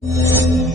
you